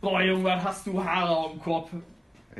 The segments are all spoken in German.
Boah, Junge, was hast du Haare auf dem Kopf?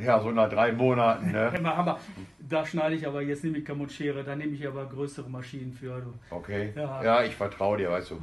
Ja, so nach drei Monaten, ne? Hammer, Hammer. Da schneide ich aber, jetzt nehme ich keine Schere, da nehme ich aber größere Maschinen für. Du. Okay. Ja. Ja, ich vertraue dir, weißt du.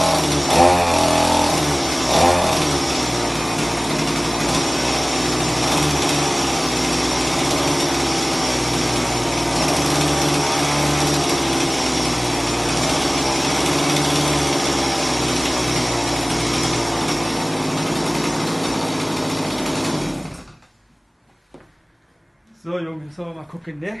So, Junge, sollen wir mal gucken, ne?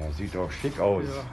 Ja, sieht doch schick aus. Ja.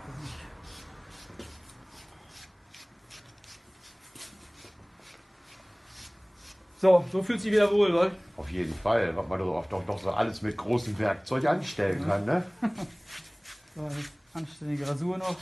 So, so fühlt sich wieder wohl, weil. Auf jeden Fall, was man doch, doch, doch so alles mit großem Werkzeug anstellen kann, ne? So, anständige Rasur noch.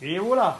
Y voilà